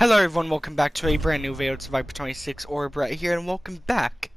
Hello everyone, welcome back to a brand new video. It's Viper 26 or Brett here, and welcome back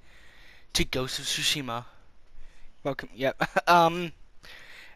to Ghost of Tsushima. Welcome, yep. um,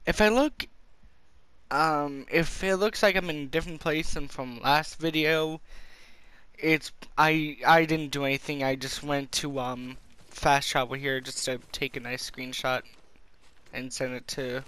if I look, um, if it looks like I'm in a different place than from last video, it's, I, I didn't do anything. I just went to, um, fast travel here just to take a nice screenshot and send it to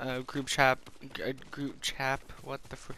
a group chat, a group chat, what the fr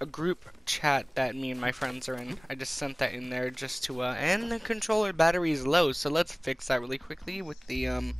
a group chat that me and my friends are in. I just sent that in there just to, uh, and the controller battery is low, so let's fix that really quickly with the, um,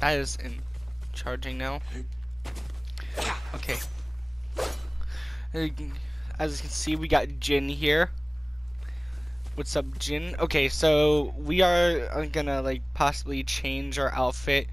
that is in charging now. Okay. As you can see, we got Jin here. What's up, Jin? Okay, so we are gonna, like, possibly change our outfit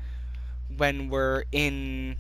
when we're in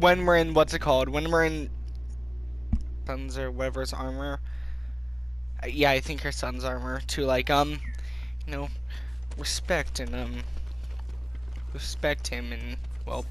when we're in what's it called? When we're in Sun's or whatever's armor. Uh, yeah, I think her son's armor to like um, you know, respect and um, respect him and well,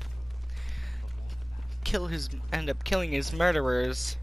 kill his end up killing his murderers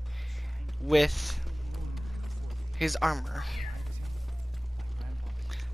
with his armor.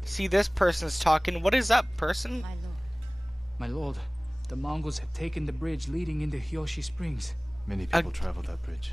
See, this person's talking. What is up, person? My lord. My lord, the Mongols have taken the bridge leading into Hiyoshi Springs. Many people uh, travel that bridge.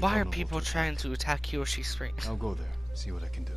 Why are people to trying to attack Hiyoshi Springs? I'll go there, see what I can do.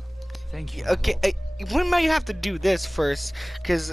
Thank you. Okay, I, we might have to do this first, because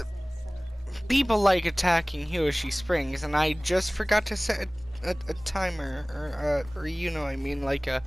people like attacking Hiyoshi Springs, and I just forgot to set a, a, a timer, or, uh, or you know, I mean, like a.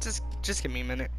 Just, just give me a minute.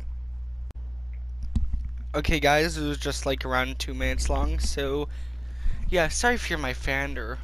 Okay guys, it was just like around two minutes long, so yeah, sorry if you're my fan or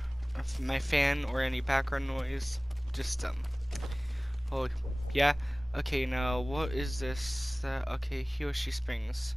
my fan or any background noise. Just um oh yeah. Okay now what is this? Uh, okay, Hiyoshi Springs.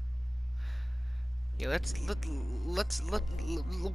Yeah, let's let let's let, let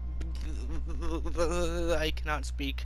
I cannot speak.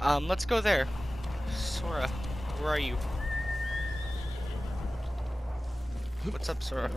Um let's go there. Sora, where are you? What's up, Sora?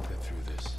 Get through this.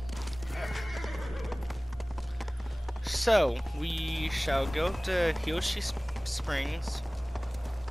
So, we shall go to Hiyoshi Springs,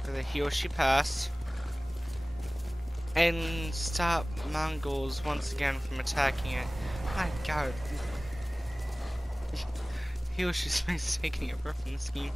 or the Hiyoshi Pass, and stop Mongols once again from attacking it. My god. Hiyoshi Springs taking over from the scheme.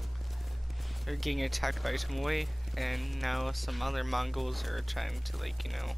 They're getting attacked by Tomoe, and now some other Mongols are trying to, like, you know,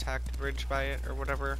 attack the bridge by it or whatever.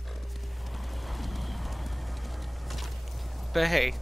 But hey.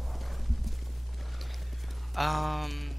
Um.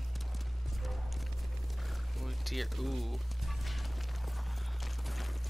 Oh dear. Ooh.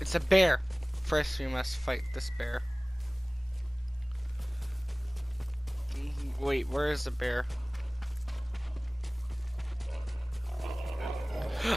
It's a bear. First, we must fight this bear. Wait, where is the bear?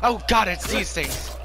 Oh god, it's these things!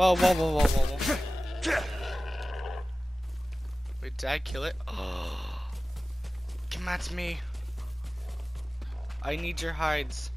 Whoa, whoa, whoa, whoa, whoa, whoa. Wait, did I kill it? Oh. Come at me. I need your hides.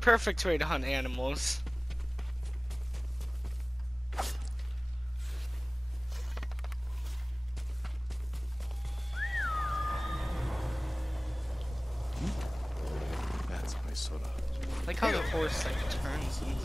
Perfect way to hunt animals.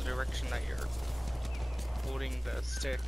The direction that you're holding the stick.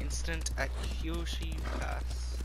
Instant at Hiyoshi Pass.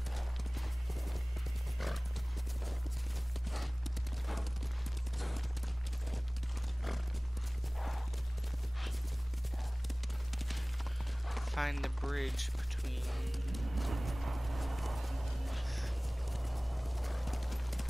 Find the bridge between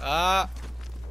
Ah, uh,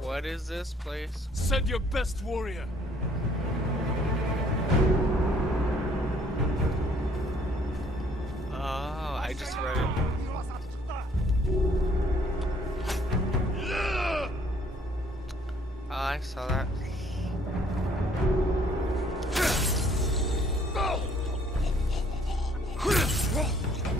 what is this place? Send your best warrior. Oh, I just read it. Oh, I saw that.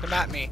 Come at me.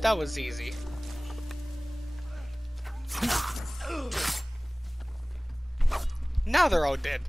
That was easy. Now they're all dead.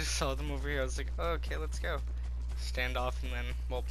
Just saw them over here. I was like, oh, okay, let's go. Stand off and then, well.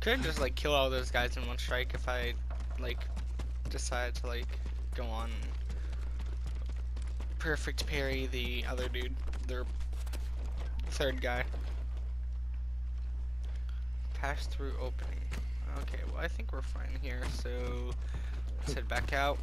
Could just like kill all those guys in one strike if I like decide to like go on perfect parry the other dude, their third guy. Pass through opening. Okay, well I think we're fine here, so let's head back out.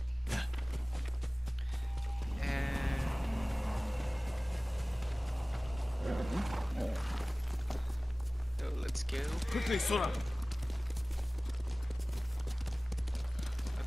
So let's go. Quickly, Sora!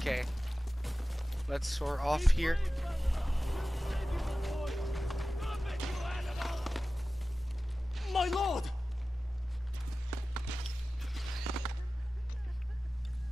Okay. Let's soar off here. My lord!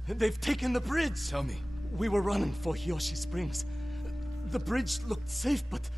They've taken the bridge! Tell me, We were running for Hiyoshi Springs. The bridge looked safe, but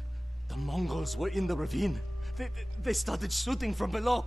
the Mongols were in the ravine. They, they started shooting from below.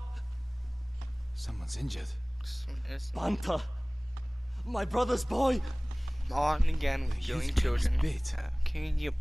someone's injured. It's Banta, my brother's boy. on again with youth killing children. bait. Okay, yep.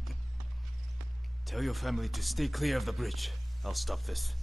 Tell your family to stay clear of the bridge. I'll stop this.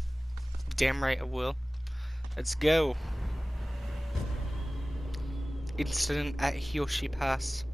Damn right I will. Let's go. Incident at Hiyoshi Pass.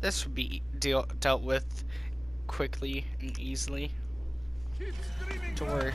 This would be deal dealt with quickly and easily. Don't worry.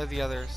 Where are the others?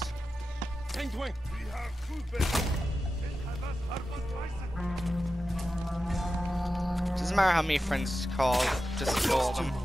Doesn't matter how many friends call, just call them.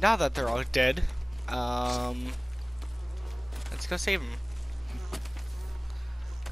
Now that they're all dead, um, let's go save them.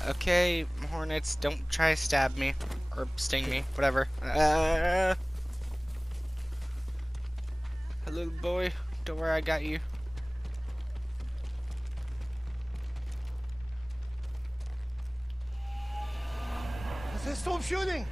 Okay, Hornets, don't try to stab me or sting me, whatever. Uh, little boy, don't worry, I got you. They stop shooting!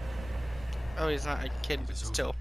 Oh, he's not a kid, but still.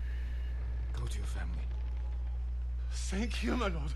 Go to your family. Thank you, my lord.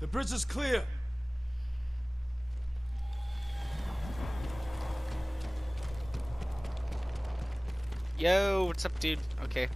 The bridge is clear. Yo, what's up, dude? Okay.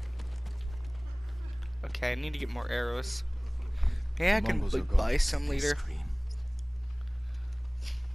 Okay, I need to get more arrows. Yeah, I can like, buy some later.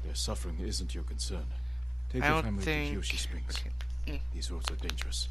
Their suffering isn't your concern. Take I your don't family think. to Hiyoshi Springs. Okay. Mm. These roads are dangerous.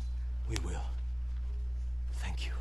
We will. Thank you.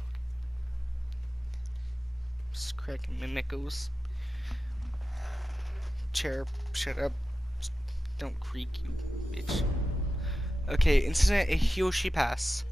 Cracking my nickels. Chair, shut up. Don't creak, you bitch. Okay, incident at Hiyoshi Pass.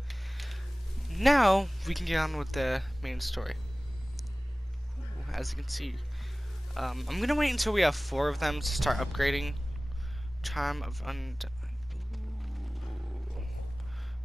Now, we can get on with the main story. As you can see. Um, I'm gonna wait until we have four of them to start upgrading. Charm of und...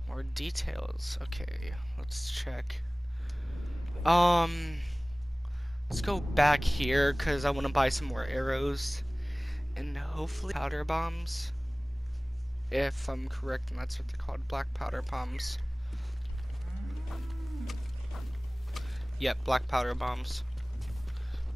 More details. Okay, let's check. Um... Let's go back here because I want to buy some more arrows and hopefully powder bombs. If I'm correct, and that's what they're called, black powder bombs. Yep, black powder bombs.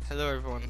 Hello, everyone.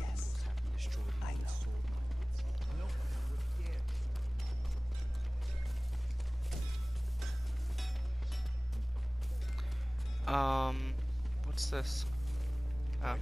Um, what's this? Oh.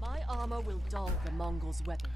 My armor will dull the Mongols' weapons.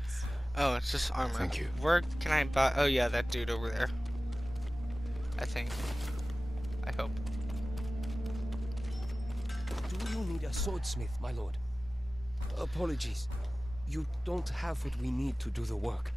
Oh, it's just armor. Thank you. Where can I buy? Oh yeah, that dude over there. I think. I hope. Do you need a swordsmith, my lord? Apologies. You don't have what we need to do the work.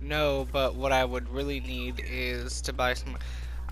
No, but what I would really need is to buy some.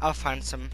I'll find some.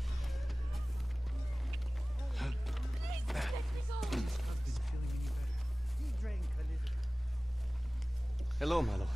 Hello, my lord.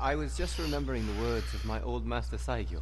I was just remembering the words of my old master Saigyo.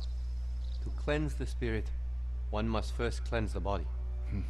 To cleanse the spirit, one must first cleanse the body. Hmm.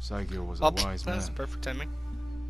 Saigyo was a wise that's man perfect timing.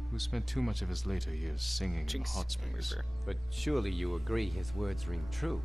who spent too much of his later years singing in the hot springs. But surely you agree his words ring true.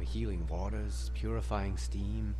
The healing waters, purifying steam,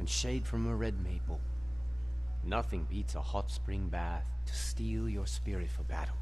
and shade from a red maple. Nothing beats a hot spring bath to steel your spirit for battle.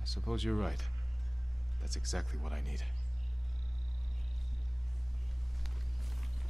I suppose you're right. That's exactly what I need.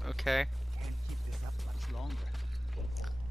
Okay. Can't keep this up much longer.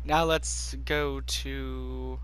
Now let's go to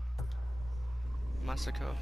Masako.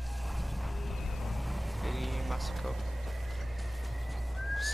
Lady Masako.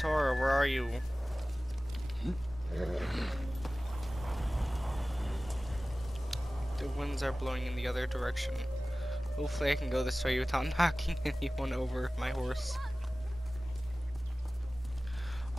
Sora, where are you? The winds are blowing in the other direction. Hopefully I can go this way without knocking anyone over my horse.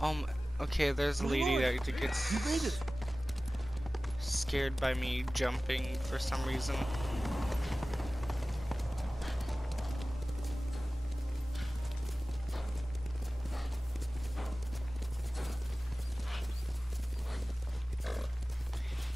Um, okay, there's a lady that gets You made it! scared by me jumping for some reason.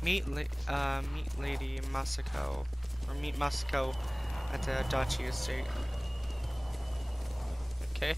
Meet, uh, meet Lady Masako, or meet Masako at the Adachi estate. Okay.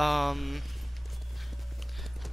Um.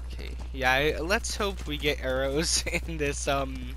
Okay, yeah, let's hope we get arrows in this, um,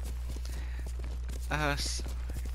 uh,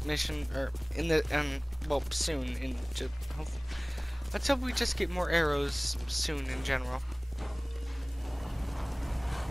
mission, or in the, um, well, soon, in, let's hope we just get more arrows soon in general.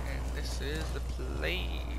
And this is the place.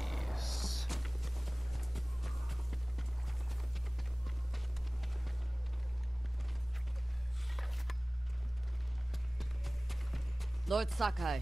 Lord Sakai,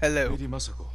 Hello. Lady Masako,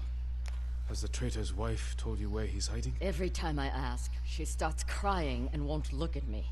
has the traitor's wife told you where he's hiding? every time I ask, she starts crying and won't look at me.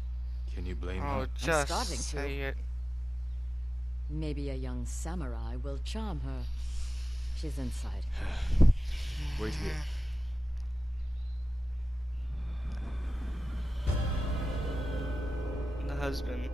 Can you blame Oh, her? just starting to. say it. Maybe a young samurai will charm her. She's inside. Wait here. The husband.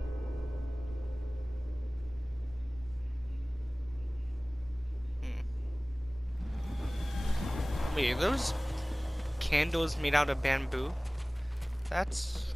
Hmm. Wait, are those candles made out of bamboo? That's...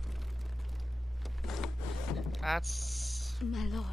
That's... My lord,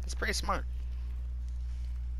That's pretty smart.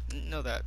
Didn't know that.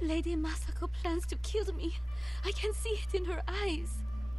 Lady Masako plans to kill me. I can see it in her eyes.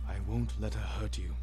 I won't let her hurt you.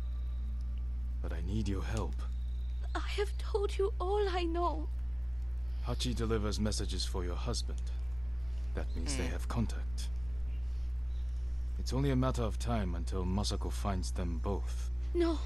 But I need your help. I have told you all I know. Hachi delivers messages for your husband. That means they Hmm. have contact. It's only a matter of time until Masako finds them both. No,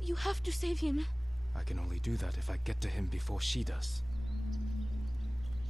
you have to save him. I can only do that if I get to him before she does.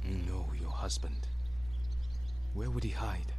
You know your husband. Where would he hide?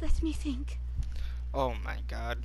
Let me think. Oh my god.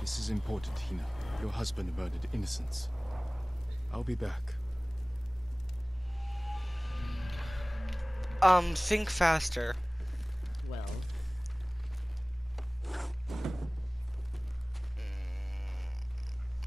This is important, Hina. Your husband murdered innocents. I'll be back. Um, think faster. Well,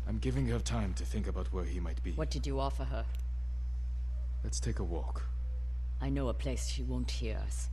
I'm giving her time to think about where he might be. what did you offer her? Let's take a walk. I know a place she won't hear us.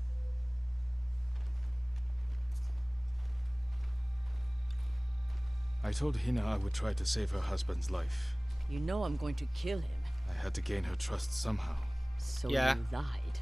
I told Hina I would try to save her husband's life. You know I'm going to kill him, I had to gain her trust somehow. so Yeah. you lied.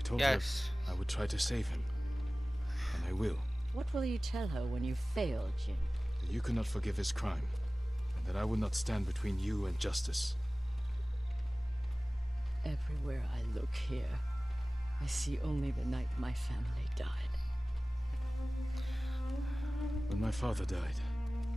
I told Yes. her I would try to save him. And I will. What will you tell her when you fail, Jin? That you cannot forgive his crime. And that I will not stand between you and justice. Everywhere I look here, I see only the night my family died. When my father died,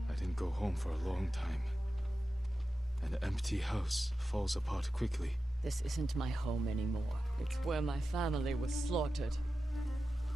I didn't go home for a long time. An empty house falls apart quickly. This isn't my home anymore. It's where my family was slaughtered.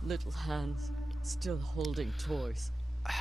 Little hands, still holding toys.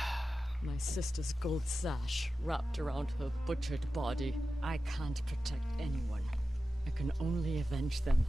My sister's gold sash wrapped around her butchered body. I can't protect anyone. I can only avenge them.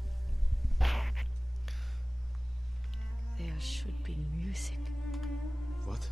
There should be music. What?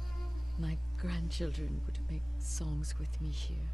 My grandchildren would make songs with me here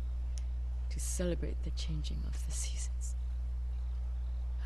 to celebrate the changing of the seasons.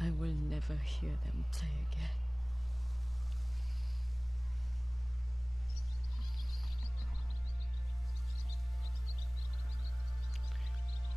I will never hear them play again.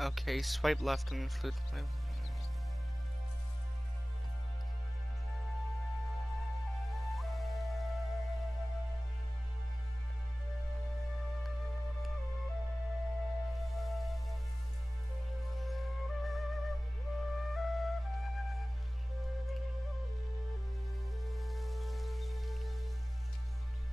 Okay, swipe left and flute. Hmm.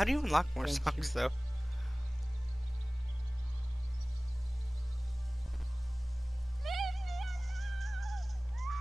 How do you unlock more Thank you. songs though?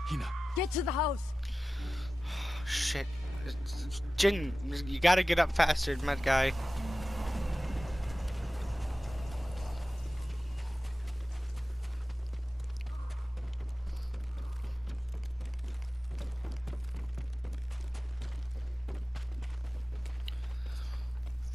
Hina! Get to the house! Shit. Jin, you gotta get up faster, mad guy.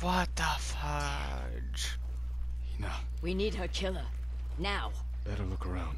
What the fudge? Hina, We need her killer. Now. better look around.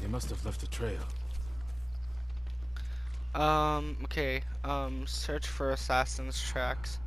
They must have left a trail. Um, okay. Um, search for assassin's tracks.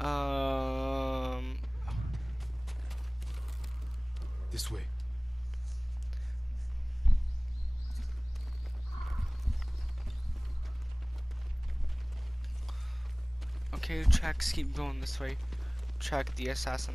Um, This way. Okay, tracks keep going this way. Track the assassin.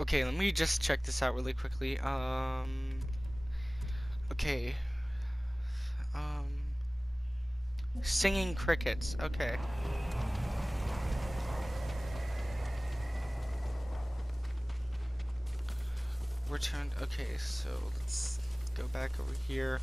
Okay, let me just check this out really quickly. Um, okay. Um, singing crickets. Okay. Returned. Okay, so let's go back over here.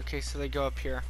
Okay, so they go up here.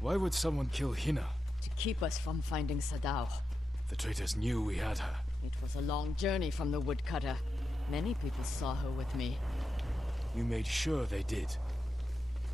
Why would someone kill Hina? To keep us from finding Sadao. The traitors knew we had her. It was a long journey from the woodcutter. Many people saw her with me. You made sure they did.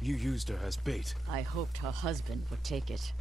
You used her as bait. I hoped her husband would take it.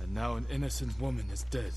And now an innocent woman is dead.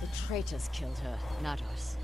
The traitors killed her, not us.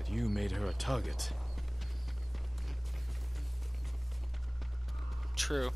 But you made her a target. True.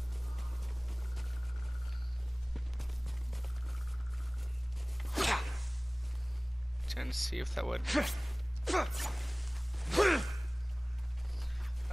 Trying to see if that would.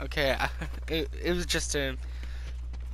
Okay, I, it, it was just a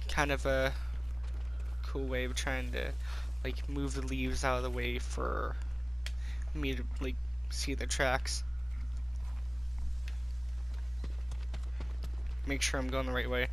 kind of a cool way of trying to like move the leaves out of the way for me to like see the tracks. Make sure I'm going the right way.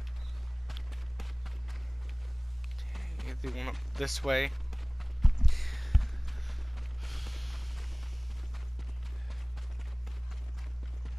Okay, the one up this way.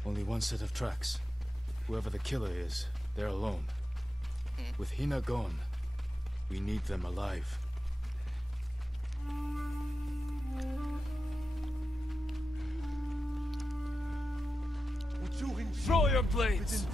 Only one set of tracks. Whoever the killer is, they're alone. Hmm. With Hina gone, we need them alive. Destroyer blades!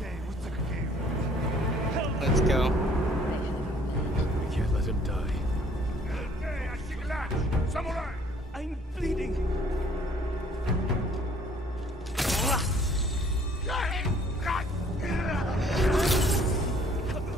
Let's go. We can't let him die. Samurai! I'm bleeding!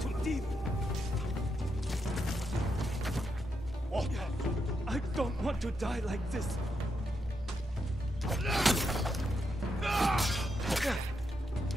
Too deep. I don't want to die like this.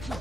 I'm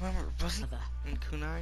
remember, wasn't in Kunai?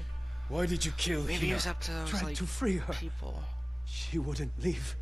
Why did you kill Maybe he Hina? was up to those Tried like to free her. people. She wouldn't leave.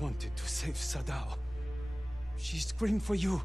Wanted to save Sadao. She screamed for you.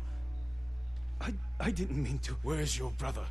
I I didn't mean to. Where's your brother?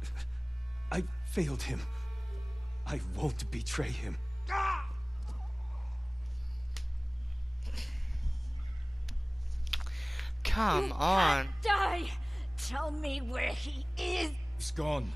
I failed him. I won't betray him. Come on. Die! Tell me where he is! He's gone.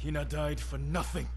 Hina died for nothing.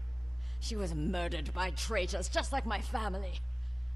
She was murdered by traitors, just like my family.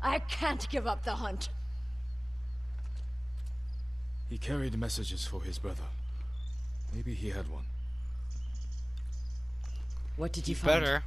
I can't give up the hunt. He carried messages for his brother. Maybe he had one. What did you You find? better.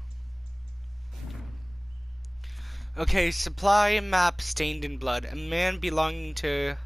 Okay, supply map stained in blood. A man belonging to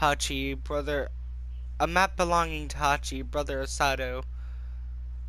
Hachi, brother. A map belonging to Hachi, brother of Sado,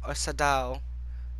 or Sadao,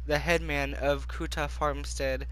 the headman of Kuta Farmstead.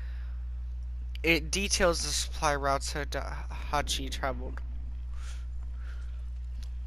It details the supply routes Hada- Hachi traveled.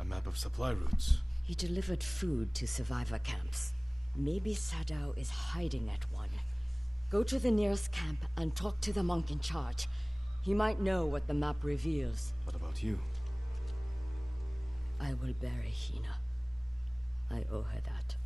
A map of supply routes. He delivered food to survivor camps. Maybe Sadao is hiding at one. Go to the nearest camp and talk to the monk in charge. He might know what the map reveals. What about you? I will bury Hina. I owe her that.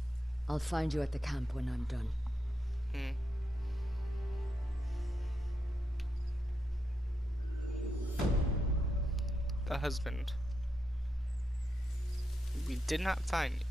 I'll find you at the camp when I'm done. Hmm. The husband. We did not find you.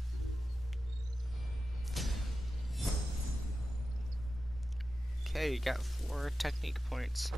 Okay, you got four technique points.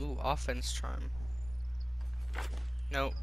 Ooh, offense charm. Nope.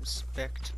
Respect.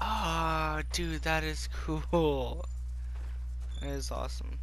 Ah, dude, that is cool. That is awesome.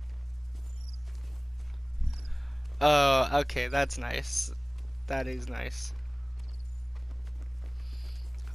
Oh, okay, that's nice. That is nice.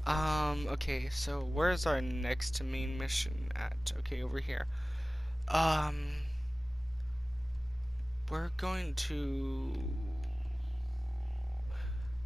Um, okay, so where's our next main mission at? Okay, over here. Um, we're going to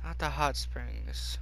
not the hot springs.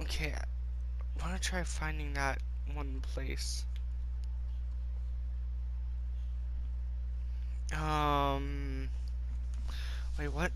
Okay, I want to try finding that one place. Um, wait, what?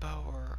Bowyer.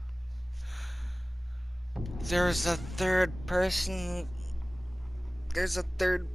There's a third person. There's a third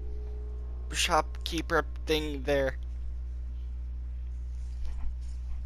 shopkeeper thing there.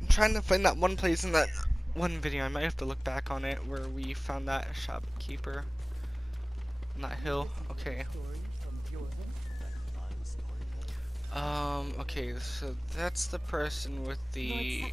I'm trying to find that one place in that one video. I might have to look back on it where we found that shopkeeper on that hill. Okay. Um, okay, so that's the person with the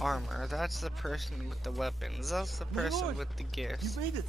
armor. That's the person with the weapons. That's the person with the gifts. made it.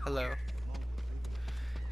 Hello.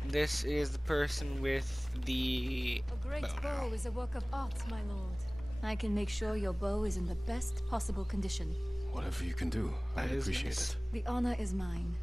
This is the person with the A great bow bow is a work of art, my lord. I can make sure your bow is in the best possible condition. Whatever you can do, I'd appreciate nice. it. The honor is mine.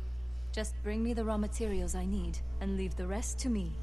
Just bring me the raw materials I need and leave the rest to me.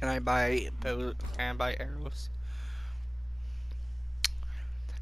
Can I buy bow? Can I buy arrows?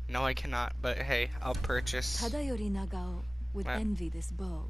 No, I cannot. But hey, I'll purchase. Tadayori Nagao would Wow. envy this bow.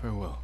Farewell.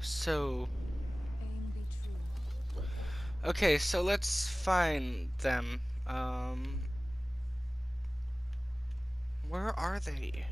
So Aim be true. okay, so let's find them. Um, where are they?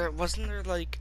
There wasn't there like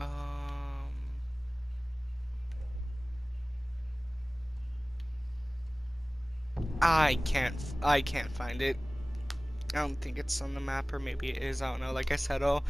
um I can't I can't find it. I don't think it's on the map or maybe it is, I don't know. Like I said, I'll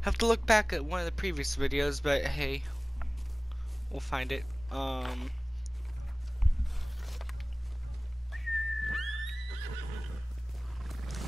have to look back at one of the previous videos, but hey, we'll find it. Um,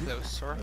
closer.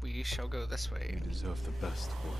We shall go this way. You deserve the best, boy.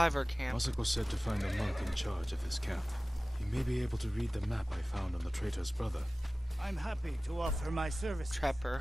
Survivor camp. Masako said to find a monk in charge of this camp. He may be able to read the map I found on the traitor's brother. I'm happy to offer my service. Trapper.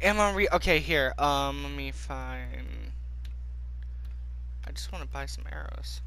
Am I re- okay, here. Um, let me find. I just want to buy some arrows.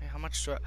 Wait, how much do I.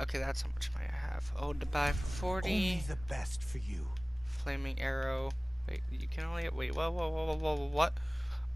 Okay, that's how much money I have. Oh, to buy for 40. Only the best for you. Flaming arrow. Wait, you can only. Wait, whoa, whoa, whoa, whoa, whoa, whoa, what?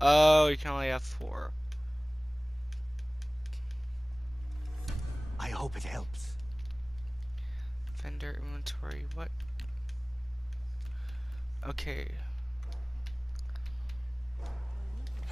Oh, you can only have four. I hope it helps. Vendor inventory, what? Okay.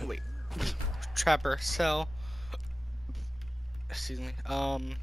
Wait. Trapper, sell. Excuse me. Um.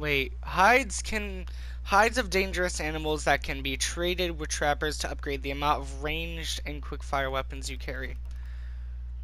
Wait, hides can hides of dangerous animals that can be traded with trappers to upgrade the amount of ranged and quickfire weapons you carry.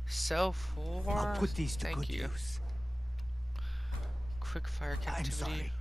So for I'll put these to thank good you. use. Quickfire I'm captivity. sorry.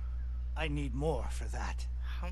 I need more for that. How.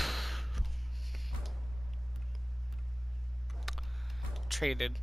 Traded.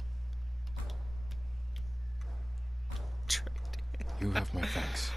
You have my thanks.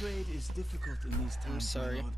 Trade is difficult in these times. my sorry. Lord.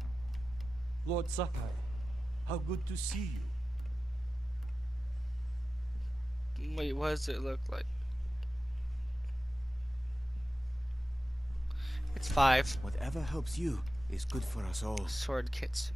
Lord Sakai, how good to see you. Wait, what does it look like? It's five. Whatever helps you is good for us all. Sword kits.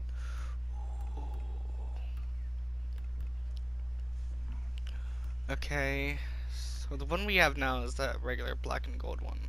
Okay, so the one we have now is that regular black and gold one.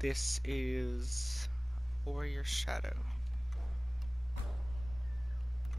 This is Warrior Shadow.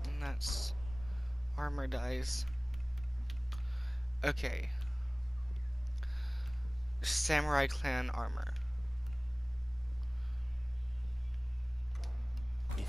And that's armor dyes. Okay. Samurai Clan armor.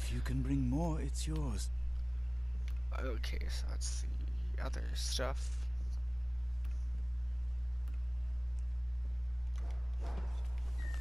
If you can bring more, it's yours. Okay, so that's the other stuff.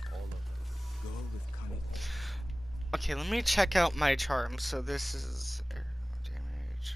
Go with cunning. Okay, let me check out my charm. So this is arrow damage.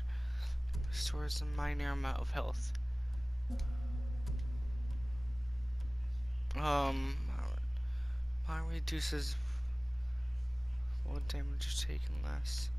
Restores a minor amount of health. Um, mine reduces what damage is taken less.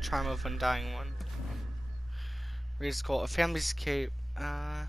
Charm of Undying One. Reads called A Family's Escape. Uh,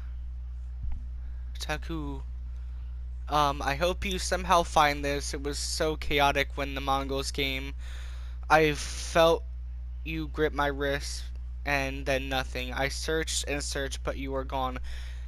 Taku. Um, I hope you somehow find this. It was so chaotic when the Mongols came. I felt you grip my wrist and then nothing. I searched and searched, but you were gone.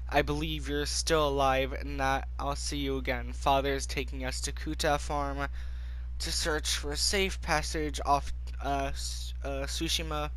I believe you're still alive and that I'll see you again. Father is taking us to Kuta Farm. to search for a safe passage off uh, uh, Tsushima.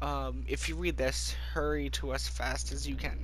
Um, if you read this, hurry to us fast as you can.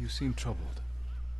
You seem troubled.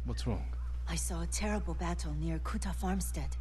What's wrong? I saw a terrible battle near Kuta Farmstead.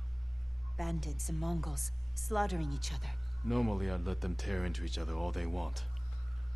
Bandits and Mongols slaughtering each other. Normally I'd let them tear into each other all they want.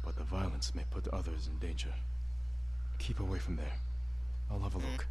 But the violence may put others in danger. Keep away from there. I'll have a look.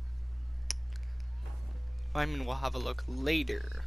Hmm. I mean, we'll have a look later.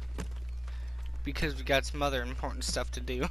Because we've got some other important stuff to do.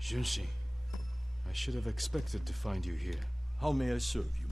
Junshi, I should have expected to find you here. How may I serve you, my lord?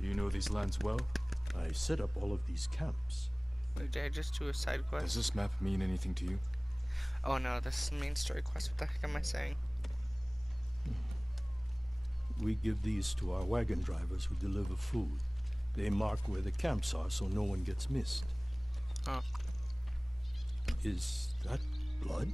Do you know these lands well? I set up all of these camps. Wait, did I just do a side quest? Does this map mean anything to you? Oh no, this is the main story quest. What the heck am I saying? Hmm. We give these to our wagon drivers who deliver food. They mark where the camps are so no one gets missed. Oh. Is that blood?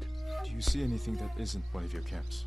Do you see anything that isn't one of your camps?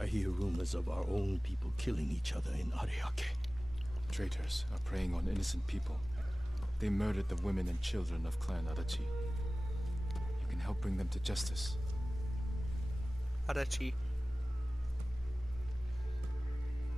I hear rumors of our own people killing each other in Ariake. Traitors are preying on innocent people. They murdered the women and children of Clan Adachi. You can help bring them to justice. Adachi.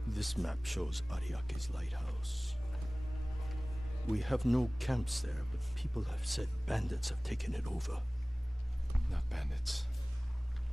This map shows Ariake's lighthouse. We have no camps there, but people have said bandits have taken it over. Not bandits.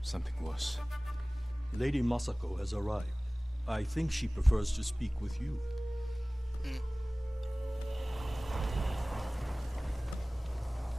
Something worse. Lady Masako has arrived. I think she prefers to speak with you. Hmm.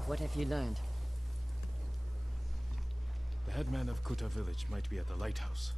What have you learned? The headman of Kuta village might be at the lighthouse.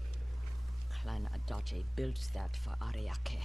Clan Adachi built that for Ariake.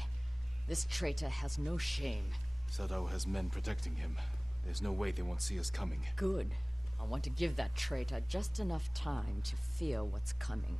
This traitor has no shame. Sadao has men protecting him. There's no way they won't see us coming. Good. I want to give that traitor just enough time to fear what's coming.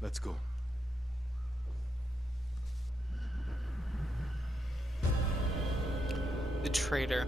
Let's go. The traitor.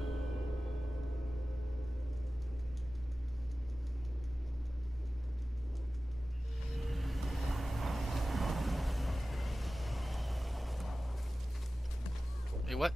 Wait, what?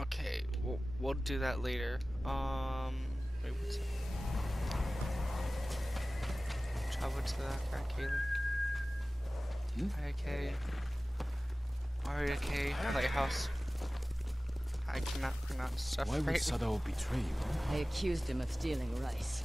Okay, we'll, we'll do that later. Um, wait? Travel to the arcade. Okay. Arcade Lighthouse. I cannot pronounce stuff Why would right. Sadao betray you? I accused him of stealing rice,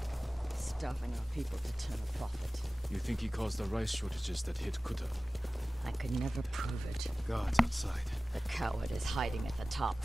starving our people to turn a profit. You think he caused the rice shortages that hit Kuta? I could never prove it. Guards outside. The coward is hiding at the top.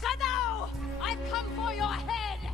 Sadao! I've come for your head!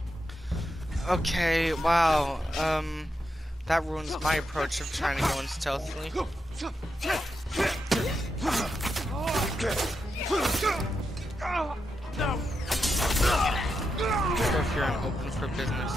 Okay, wow. Um, that ruins my approach of trying to go in stealthily. Go if you're in open for business.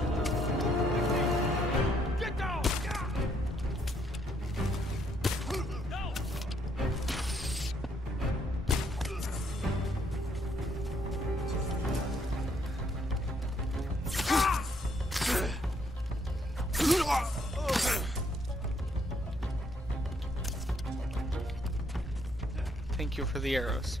Thank you for the arrows.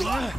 Uh.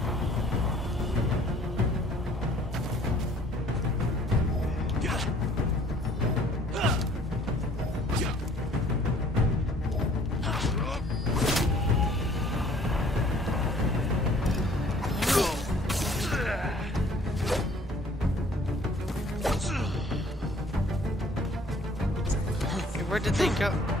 Where did they go?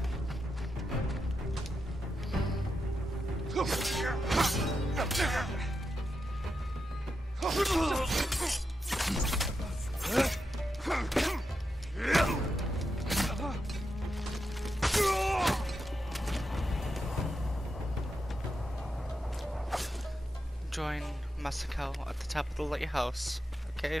The top of the lighthouse. Okay.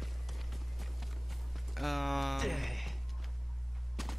Um.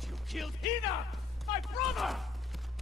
You killed Hina! My brother!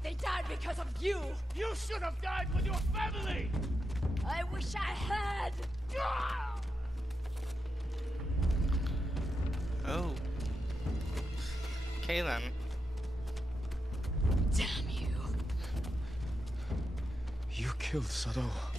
They died because of you! You should have died with your family! I wish I had! Oh. Okay then. Damn you. You killed Sadao.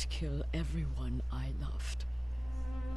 Helped kill everyone I loved.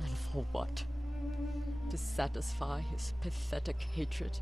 And for what? To satisfy his pathetic hatred?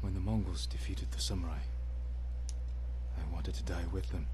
When the Mongols defeated the samurai, I wanted to die with them.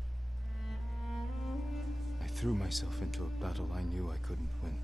I threw myself into a battle I knew I couldn't win.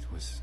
It was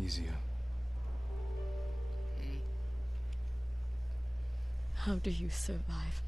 easier. Hmm. How do you survive?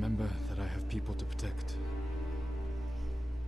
Remember that I have people to protect.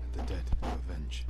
And the dead to avenge.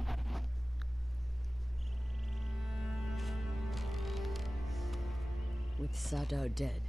With Sadao dead,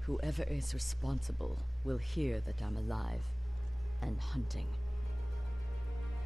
whoever is responsible will hear that I'm alive and hunting.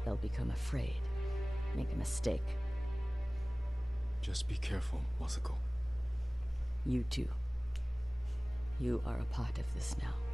They'll become afraid, make a mistake. Just be careful, Masako. You too. You are a part of this now.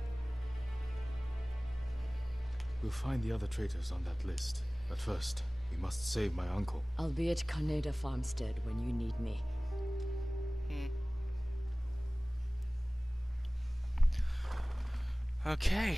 We'll find the other traitors on that list. But first, we must save my uncle. I'll be at Kaneda Farmstead when you need me. Okay.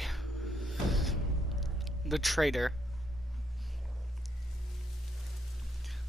The traitor.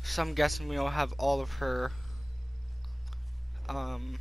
So I'm guessing we'll have all of her um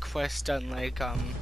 quests done like um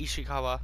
Ishikawa.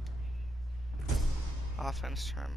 Offense term.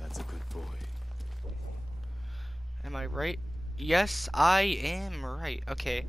That's a good boy. Am I right? Yes, I am right. Okay.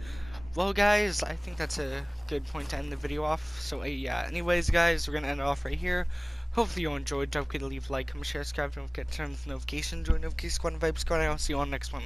Well, guys, I think that's a good point to end the video off. So, uh, yeah. Anyways, guys, we're going to end it off right here. Hopefully you enjoyed. Don't forget to leave a like, comment, share, subscribe, don't forget to turn on the notifications, join Notification Squad and Vibe Squad, and I'll see you on the next one.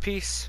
Peace.